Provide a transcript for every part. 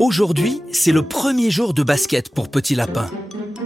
Aujourd'hui, c'est le premier jour de basket pour Petit Lapin.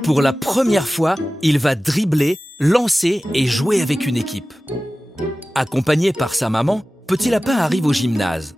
Pour la première fois, il va dribbler, lancer et jouer avec une équipe. Accompagné par sa maman, Petit Lapin arrive au gymnase.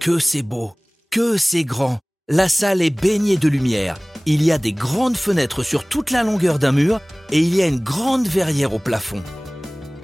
Que c'est beau, que c'est grand. La salle est baignée de lumière. Il y a des grandes fenêtres sur toute la longueur d'un mur et il y a une grande verrière au plafond.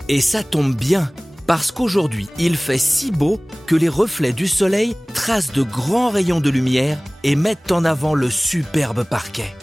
Et ça tombe bien, parce qu'aujourd'hui il fait si beau que les reflets du soleil tracent de grands rayons de lumière et mettent en avant le superbe parquet.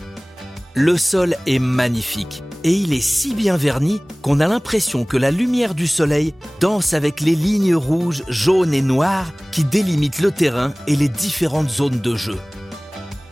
Le sol est magnifique et il est si bien verni qu'on a l'impression que la lumière du soleil danse avec les lignes rouges, jaunes et noires qui délimitent le terrain et les différentes zones de jeu.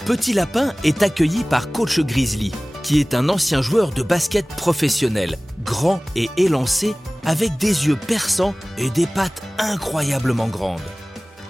Petit Lapin est accueilli par Coach Grizzly, qui est un ancien joueur de basket professionnel, grand et élancé, avec des yeux perçants et des pattes incroyablement grandes.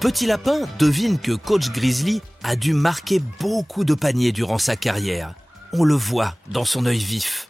Petit Lapin devine que Coach Grizzly a dû marquer beaucoup de paniers durant sa carrière. On le voit dans son œil vif.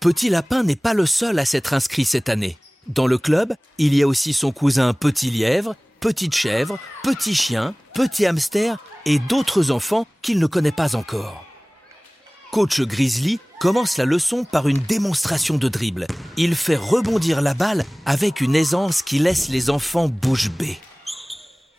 Petit Lapin n'est pas le seul à s'être inscrit cette année. Dans le club, il y a aussi son cousin Petit Lièvre, Petite Chèvre, Petit Chien, Petit Hamster et d'autres enfants qu'il ne connaît pas encore. Coach Grizzly commence la leçon par une démonstration de dribble. Il fait rebondir la balle avec une aisance qui laisse les enfants bouche bée.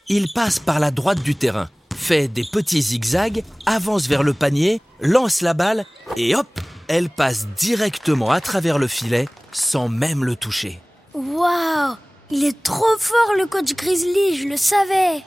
Il passe par la droite du terrain, fait des petits zigzags, avance vers le panier, lance la balle et hop, elle passe directement à travers le filet sans même le toucher. Waouh Il est trop fort le coach Grizzly, je le savais.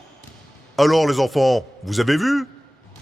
Alors les enfants, vous avez vu?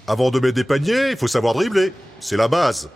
Avant de mettre des paniers, il faut savoir dribbler. C'est la base.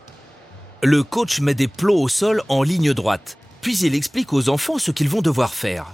Le coach met des plots au sol en ligne droite, puis il explique aux enfants ce qu'ils vont devoir faire.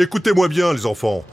Écoutez-moi bien les enfants.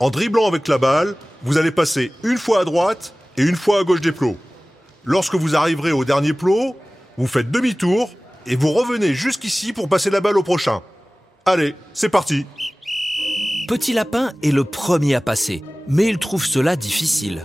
En dribblant avec la balle, vous allez passer une fois à droite et une fois à gauche des plots. Lorsque vous arriverez au dernier plot, vous faites demi-tour et vous revenez jusqu'ici pour passer la balle au prochain. Allez, c'est parti. Petit Lapin est le premier à passer, mais il trouve cela difficile.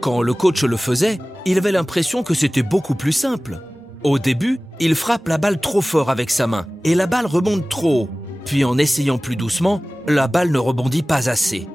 Quand le coach le faisait, il avait l'impression que c'était beaucoup plus simple. Au début, il frappe la balle trop fort avec sa main et la balle remonte trop haut. Puis en essayant plus doucement, la balle ne rebondit pas assez.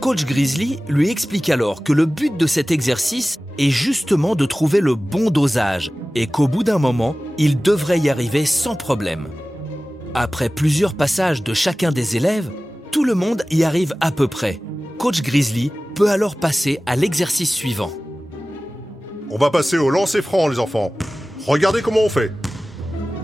Coach Grizzly lui explique alors que le but de cet exercice est justement de trouver le bon dosage et qu'au bout d'un moment, il devrait y arriver sans problème. Après plusieurs passages de chacun des élèves, tout le monde y arrive à peu près. Coach Grizzly peut alors passer à l'exercice suivant. On va passer au lancer franc les enfants. Regardez comment on fait.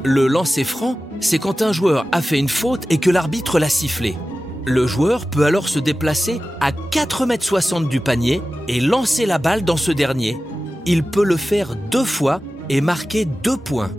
Le lancer franc, c'est quand un joueur a fait une faute et que l'arbitre l'a sifflé. Le joueur peut alors se déplacer à 4,60 m du panier et lancer la balle dans ce dernier. Il peut le faire deux fois et marquer deux points.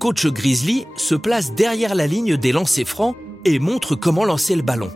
Coach Grizzly se place derrière la ligne des lancers francs et montre comment lancer le ballon.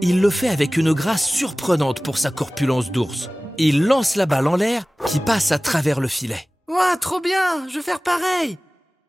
Il le fait avec une grâce surprenante pour sa corpulence d'ours. Il lance la balle en l'air qui passe à travers le filet. Trop bien, je vais faire pareil.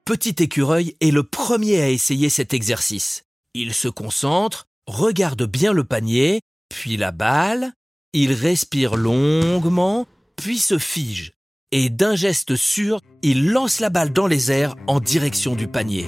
Petit écureuil est le premier à essayer cet exercice. Il se concentre, regarde bien le panier, puis la balle, il respire longuement, puis se fige. Et d'un geste sûr, il lance la balle dans les airs en direction du panier.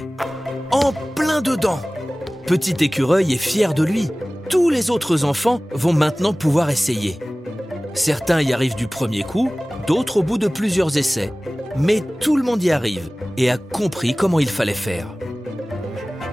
En plein dedans Petit écureuil est fier de lui. Tous les autres enfants vont maintenant pouvoir essayer. Certains y arrivent du premier coup, d'autres au bout de plusieurs essais. Mais tout le monde y arrive et a compris comment il fallait faire.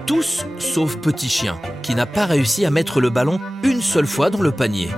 Tous sauf Petit Chien, qui n'a pas réussi à mettre le ballon une seule fois dans le panier.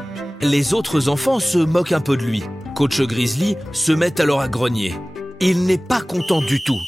Les autres enfants se moquent un peu de lui. Coach Grizzly se met alors à grogner. Il n'est pas content du tout.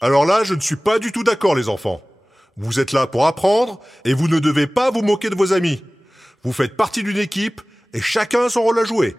Alors là, je ne suis pas du tout d'accord les enfants. Vous êtes là pour apprendre et vous ne devez pas vous moquer de vos amis. Vous faites partie d'une équipe et chacun a son rôle à jouer.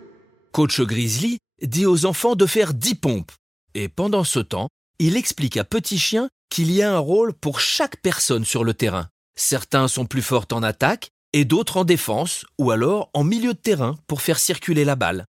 Coach Grizzly dit aux enfants de faire 10 pompes. Et pendant ce temps, il explique à Petit Chien qu'il y a un rôle pour chaque personne sur le terrain. Certains sont plus forts en attaque et d'autres en défense ou alors en milieu de terrain pour faire circuler la balle.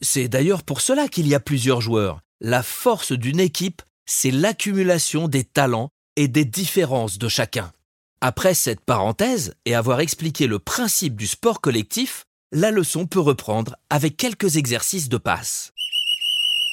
C'est d'ailleurs pour cela qu'il y a plusieurs joueurs. La force d'une équipe, c'est l'accumulation des talents et des différences de chacun. Après cette parenthèse et avoir expliqué le principe du sport collectif, la leçon peut reprendre avec quelques exercices de passe.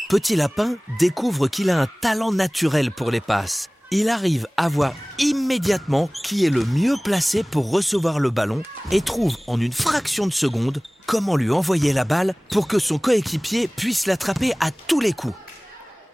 Petit Lapin découvre qu'il a un talent naturel pour les passes. Il arrive à voir immédiatement qui est le mieux placé pour recevoir le ballon et trouve en une fraction de seconde comment lui envoyer la balle pour que son coéquipier puisse l'attraper à tous les coups.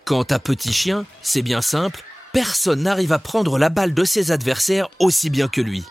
Quant à Petit Chien, c'est bien simple, personne n'arrive à prendre la balle de ses adversaires aussi bien que lui.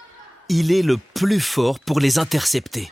Il est le plus fort pour les intercepter.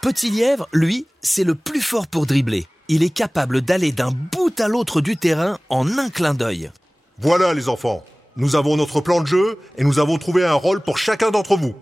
Petit Lièvre, lui, c'est le plus fort pour dribbler. Il est capable d'aller d'un bout à l'autre du terrain en un clin d'œil. Voilà les enfants, nous avons notre plan de jeu et nous avons trouvé un rôle pour chacun d'entre vous.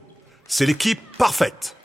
C'est l'équipe parfaite.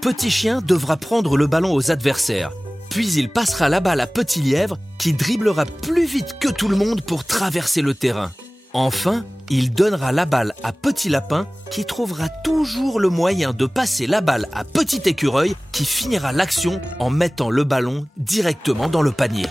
Petit Chien devra prendre le ballon aux adversaires, puis il passera la balle à Petit Lièvre qui dribblera plus vite que tout le monde pour traverser le terrain. Enfin, il donnera la balle à Petit Lapin qui trouvera toujours le moyen de passer la balle à Petit Écureuil qui finira l'action en mettant le ballon directement dans le panier.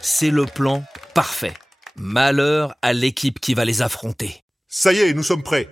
C'est le plan parfait. Malheur à l'équipe qui va les affronter. Ça y est, nous sommes prêts.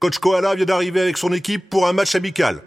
Coach Koala vient d'arriver avec son équipe pour un match amical.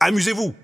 Amusez-vous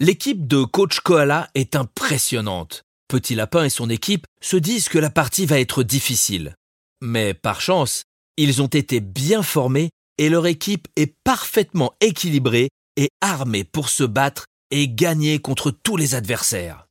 L'équipe de Coach Koala est impressionnante. Petit Lapin et son équipe se disent que la partie va être difficile. Mais par chance, ils ont été bien formés et leur équipe est parfaitement équilibrée et armée pour se battre et gagner contre tous les adversaires.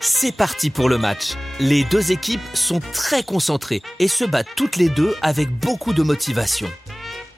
C'est parti pour le match. Les deux équipes sont très concentrées et se battent toutes les deux avec beaucoup de motivation.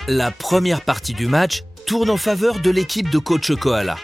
La première partie du match tourne en faveur de l'équipe de coach Koala.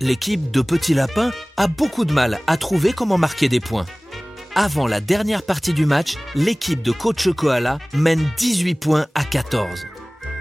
L'équipe de Petit Lapin a beaucoup de mal à trouver comment marquer des points. Avant la dernière partie du match, l'équipe de coach Koala mène 18 points à 14.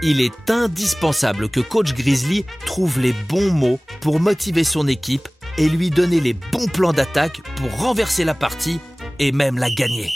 Il est indispensable que coach Grizzly trouve les bons mots pour motiver son équipe et lui donner les bons plans d'attaque pour renverser la partie et même la gagner.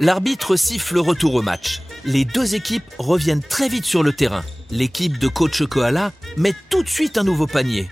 L'arbitre siffle le retour au match. Les deux équipes reviennent très vite sur le terrain. L'équipe de coach Koala met tout de suite un nouveau panier.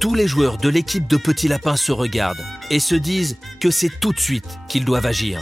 Tous les joueurs de l'équipe de Petit Lapin se regardent et se disent que c'est tout de suite qu'ils doivent agir.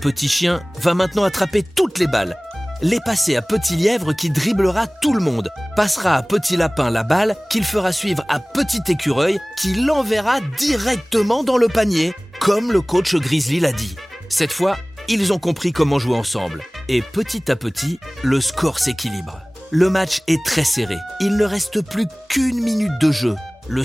Petit Chien va maintenant attraper toutes les balles, les passer à Petit Lièvre qui dribblera tout le monde, passera à Petit Lapin la balle qu'il fera suivre à Petit Écureuil qui l'enverra directement dans le panier, comme le coach Grizzly l'a dit. Cette fois, ils ont compris comment jouer ensemble et petit à petit, le score s'équilibre. Le match est très serré. Il ne reste plus qu'une minute de jeu. Le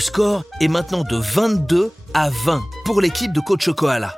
score est maintenant de 22 à 20 pour l'équipe de coach Koala.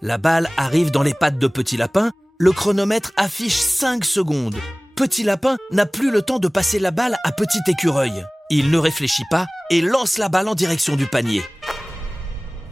La balle arrive dans les pattes de Petit Lapin. Le chronomètre affiche 5 secondes. Petit Lapin n'a plus le temps de passer la balle à Petit Écureuil. Il ne réfléchit pas et lance la balle en direction du panier.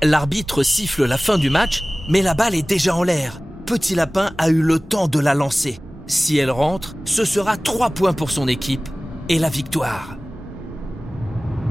L'arbitre siffle la fin du match, mais la balle est déjà en l'air. Petit Lapin a eu le temps de la lancer. Si elle rentre, ce sera 3 points pour son équipe et la victoire.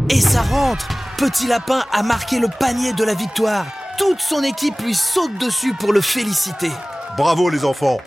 Et ça rentre Petit Lapin a marqué le panier de la victoire. Toute son équipe lui saute dessus pour le féliciter. Bravo les enfants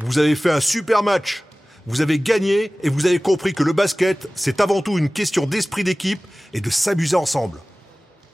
Vous avez fait un super match Vous avez gagné et vous avez compris que le basket, c'est avant tout une question d'esprit d'équipe et de s'amuser ensemble.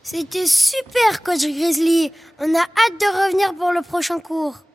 C'était super, coach Grizzly. On a hâte de revenir pour le prochain cours.